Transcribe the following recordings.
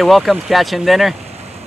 Hey, welcome to Catch N' Dinner.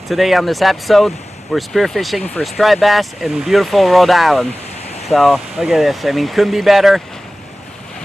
Today on this episode, we're spearfishing for striped bass in beautiful Rhode Island. So look at this, I mean, couldn't be better.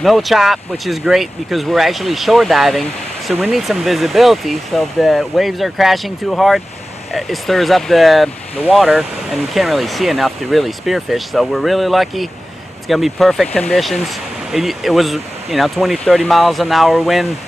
No chop, which is great because we're actually shore diving, so we need some visibility. So if the waves are crashing too hard, eh, it stirs up the, the water and you can't really see enough to really spearfish. So we're really lucky. It's gonna be perfect conditions. It, it was, you know, 20, 30 miles an hour wind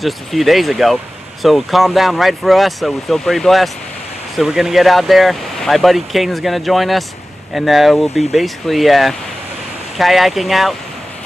just a few days ago. So calm down right for us, so we feel pretty blessed. So we're gonna get out there. My buddy Kane is gonna join us and uh, we'll be basically uh, kayaking out,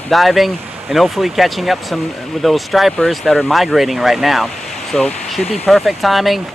diving, and hopefully catching up some with those stripers that are migrating right now. So should be perfect timing.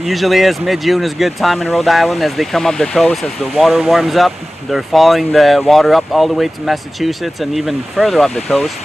usually is mid-June is a good time in Rhode Island as they come up the coast as the water warms up. They're following the water up all the way to Massachusetts and even further up the coast.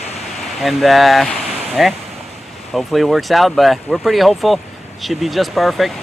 And uh, eh, hopefully it works out, but we're pretty hopeful. Should be just perfect.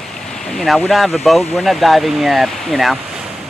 You know, we don't have a boat. We're not diving, uh, you know,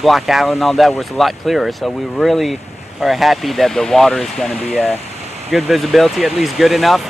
Block Island and all that was a lot clearer. So we really are happy that the water is going to be a good visibility, at least good enough.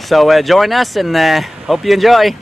So uh, join us and uh, hope you enjoy.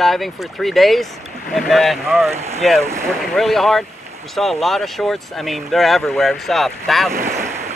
Diving for three days. And working uh, hard. Yeah, working really hard. We saw a lot of shorts. I mean, they're everywhere. We saw thousands.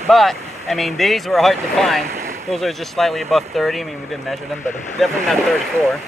But, I mean, these were hard to find. Those are just slightly above 30. I mean, we didn't measure them, but definitely not 34.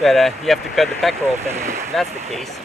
That uh, you have to cut the pectoral fin. That's the case.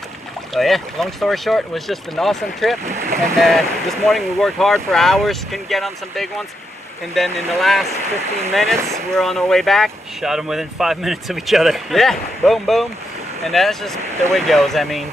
So yeah, long story short, it was just an awesome trip. And uh, this morning we worked hard for hours, couldn't get on some big ones. And then in the last 15 minutes, we're on our way back. Shot them within five minutes of each other. yeah, boom, boom. And that's just the way it goes. I mean,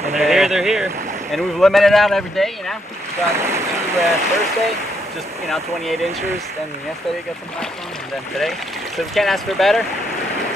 when they're here, they're here. And we've limited out every day, you know. Got to uh, Thursday, just, you know, 28 inches. Then yesterday got some nice ones, and then today. So we can't ask for better.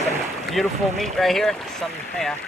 Some beautiful meat right here. Some, yeah,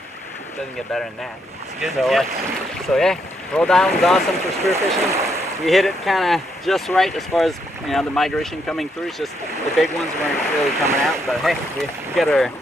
doesn't get better than that. It's good. So, uh, so yeah, Rhode Island's awesome for spearfishing we hit it kind of just right as far as you know the migration coming through. It's just the big ones weren't really coming out, but hey, we, got our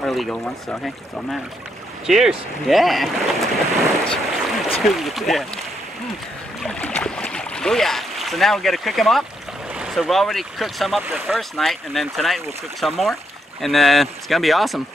our legal ones, so hey, it's all matters. Cheers! Yeah. yeah. Booyah! So now we got to cook them up. So we already cooked some up the first night, and then tonight we'll cook some more, and uh, it's gonna be awesome.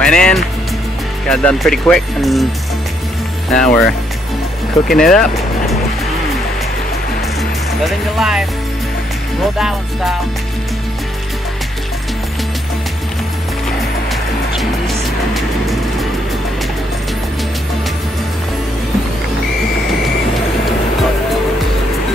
Went in, got done pretty quick, and now we're cooking it up. Living the life, Rhode Island style. Jeez.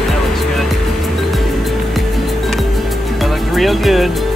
That looks good. That looks real good.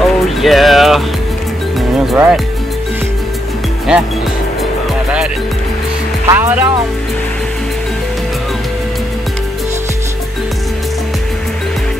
Oh yeah. That's right. Yeah. Have at it. Pile it on.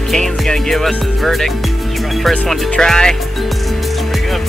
Kane's gonna give us his verdict. First one to try. It's pretty good.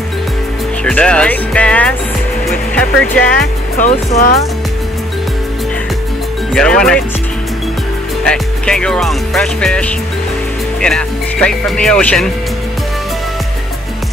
Sure does. Lake bass with pepper jack, coleslaw. You got a winner. Hey, can't go wrong. Fresh fish, you know, straight from the ocean.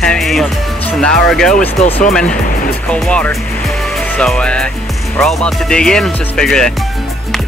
I mean, just an hour ago, we're still swimming in this cold water. So uh, we're all about to dig in. Just figured it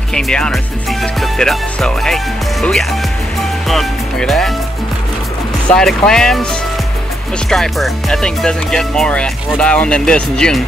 came the honor since he just cooked it up. So hey, booyah. Look at that. Side of clams, the striper. I think doesn't get more uh, Rhode Island than this in June.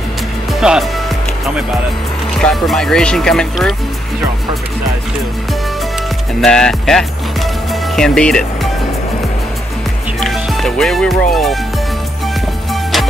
Tell me about it. Striper migration coming through. These are all perfect size too. And uh, yeah, can't beat it. Cheers. The way we roll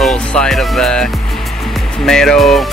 little side of uh, tomato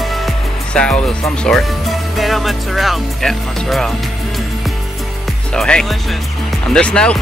salad of some sort. Tomato mozzarella. Yeah, mozzarella. Mm. So hey, Delicious. on this note,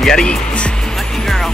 we gotta eat. Lucky girl.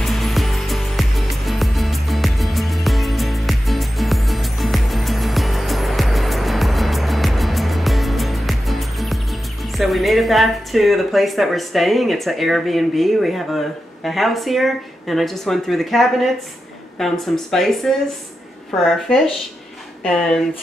So we made it back to the place that we're staying. It's an Airbnb. We have a, a house here and I just went through the cabinets found some spices for our fish, and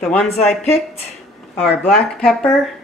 the ones I picked are black pepper,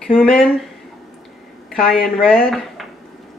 cumin, cayenne red,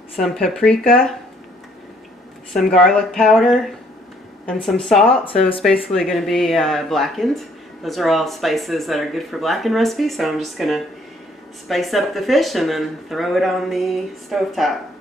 some paprika, some garlic powder, and some salt. So it's basically going to be uh, blackened. Those are all spices that are good for blackened recipes. So I'm just going to spice up the fish and then throw it on the stovetop.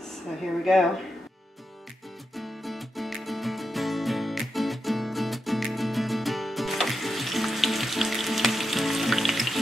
So here we go.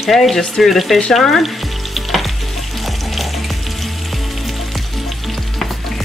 Okay, just threw the fish on.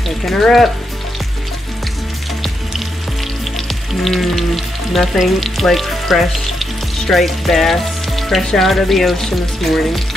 Cooking her up. Mmm, nothing like fresh striped bass, fresh out of the ocean this morning.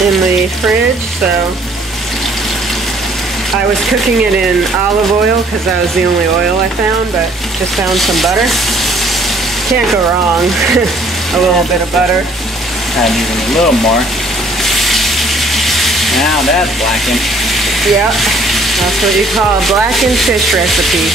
In the fridge, so I was cooking it in olive oil because that was the only oil I found, but just found some butter. Can't go wrong. a little bit of butter. Add even a little more. Now that's blackened. Yep, that's what you call a blackened fish recipe.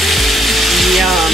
Yum.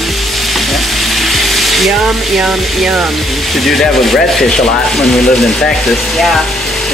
Yum, yum, yum. We used to do that with redfish a lot when we lived in Texas. Yeah.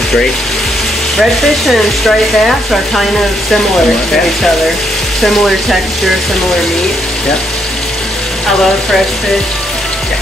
Great. Redfish and striped bass are kind of similar to each other. Similar texture, similar meat. Yep. I love fresh fish. Yeah.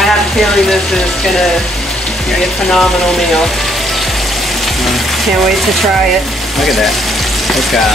I have a feeling this is gonna be a phenomenal meal. Can't wait to try it. Look at that. Look, uh,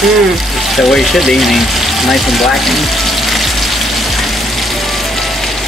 Mmm. it's the way it should be. I mean, nice and blackened.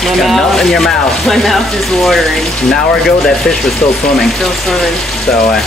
My Got melt in your mouth. my mouth is watering. An hour ago, that fish was still swimming. Still swimming. So, uh,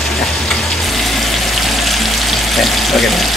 okay, look at that.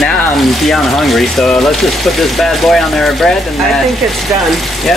Now I'm beyond hungry, so let's just put this bad boy on our bread and I uh, think it's done. yep.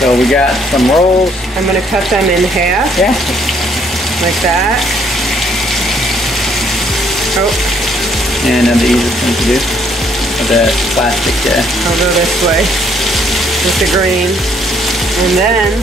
So we got some rolls. I'm gonna cut them in half, Yeah. like that. Oh, And then the easiest thing to do the plastic. Uh, I'll go this way with the green. And then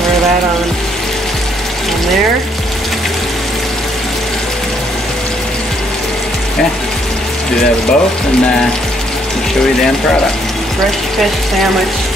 throw that on, on there. okay. Do that with both, and uh, show you the end product. Fresh fish sandwich.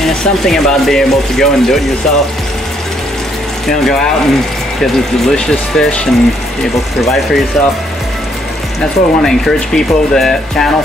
And it's something about being able to go and do it yourself. You know, go out and get this delicious fish and be able to provide for yourself. That's what I want to encourage people, the channel.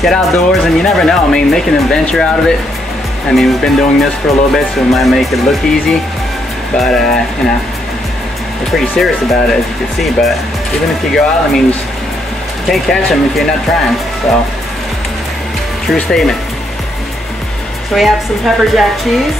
Get outdoors and you never know. I mean, make an adventure out of it. I mean, we've been doing this for a little bit, so we might make it look easy. But, uh, you know, we're pretty serious about it, as you can see. But even if you go out, I mean, you can't catch them if you're not trying. So, true statement. So we have some pepper jack cheese.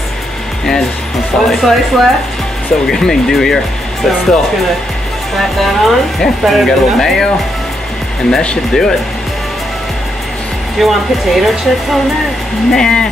And that's all One slice left. so we're gonna make do here. So But I'm still, just gonna slap that on. yeah, we got a little mayo, and that should do it. Do you want potato chips on there? Nah.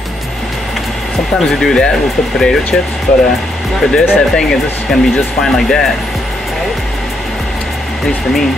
Sometimes we do that. We'll put potato chips, but uh, for this, I think this is gonna be just fine like that. Okay. At least for me.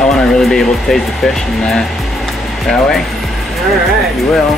I want to really be able to taste the fish, in that, that way All right. you will.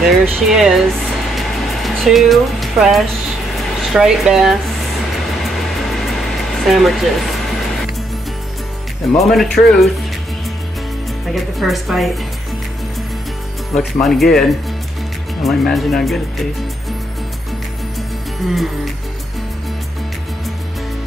There she is. Two fresh striped bass sandwiches. The moment of truth I get the first bite. looks mighty good. I only imagine how good it tastes. Mmm.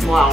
Wow.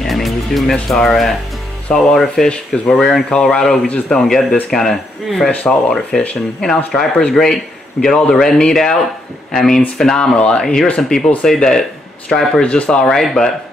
Yeah, I mean, we do miss our uh, saltwater fish because where we're in Colorado, we just don't get this kind of mm. fresh saltwater fish. And, you know, striper is great. Get all the red meat out. I mean, it's phenomenal. I hear some people say that striper is just all right, but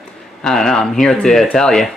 I don't know. I'm here to mm. tell you.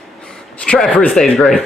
Striper stays great.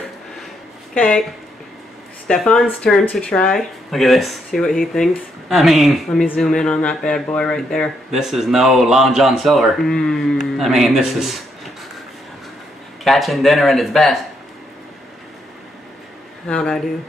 Okay. Stephane's turn to try. Look at this. See what he thinks. I mean, Let me zoom in on that bad boy right there. this is no Long John Silver. Mm. I mean, this is catching dinner at its best. How'd I do?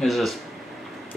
It's just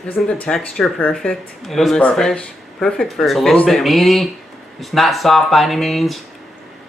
Isn't the texture perfect It is this perfect. fish? Perfect for it's a a little bit sandwich. meaty. It's not soft by any means,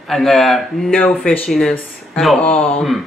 and uh, No fishiness at no, all. mm.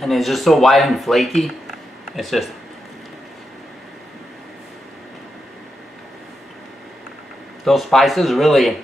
and it's just so white and flaky. It's just those spices really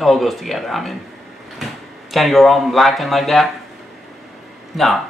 all goes together. I mean, can you go wrong blackened like that? No.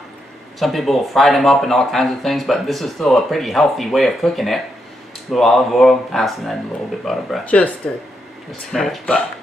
Some people fry them up and all kinds of things, but this is still a pretty healthy way of cooking it. A little olive oil, then a little bit butter bread. Just a Just smidge, but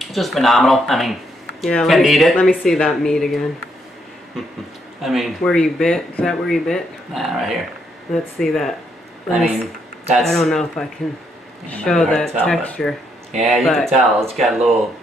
it's just phenomenal. I mean, yeah. Me, beat it. Let me see that meat again. I mean, Where you bit? Is that where you bit? nah, right here. Let's see that. I Let me mean, that's I don't know if I can show that to tell, but- texture. Yeah, you can tell. It's got a little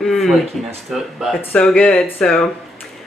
Mm. flakiness to it, but It's so good. So,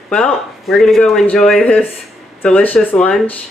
well, we're going to go enjoy this delicious lunch.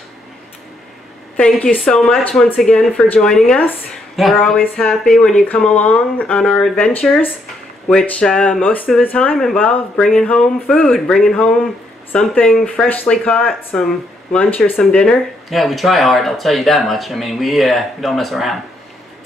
Thank you so much once again for joining us. Yeah. We're always happy when you come along on our adventures, which uh, most of the time involve bringing home food, bringing home something freshly caught, some lunch or some dinner. yeah, we try hard. I'll tell you that much. I mean, we uh, we don't mess around.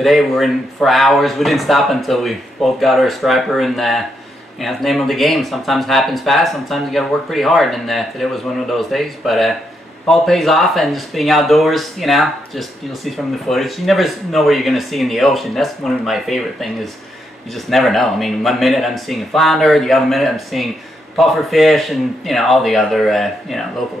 Today we're in for hours. We didn't stop until we both got our striper, and uh, you know, the name of the game. Sometimes happens fast. Sometimes you got to work pretty hard, and uh, today was one of those days. But uh, all pays off, and just being outdoors, you know, just you'll see from the footage. You never know what you're gonna see in the ocean. That's one of my favorite things. Is you just never know. I mean, one minute I'm seeing a flounder, the other minute I'm seeing puffer fish, and you know all the other uh, you know local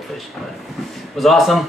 fish. But it was awesome.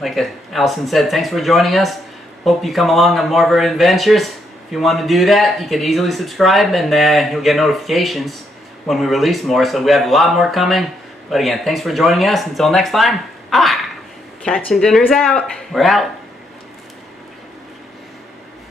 Like uh, Alison said, thanks for joining us. Hope you come along on more of our adventures. If you want to do that, you can easily subscribe, and uh, you'll get notifications when we release more. So we have a lot more coming. But again, thanks for joining us. Until next time, ah, Catch N' Dinner's out. we're out.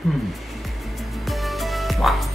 Hmm. Wow.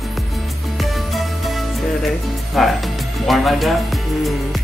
Good, eh? All right. Warm like that? Mm,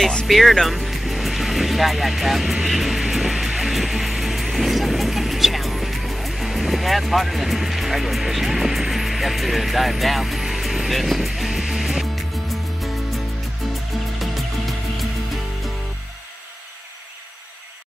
They speared them. Yeah, yeah, yeah. Something can be challenging. Yeah, it's harder than regular fishing. You have to dive down. This.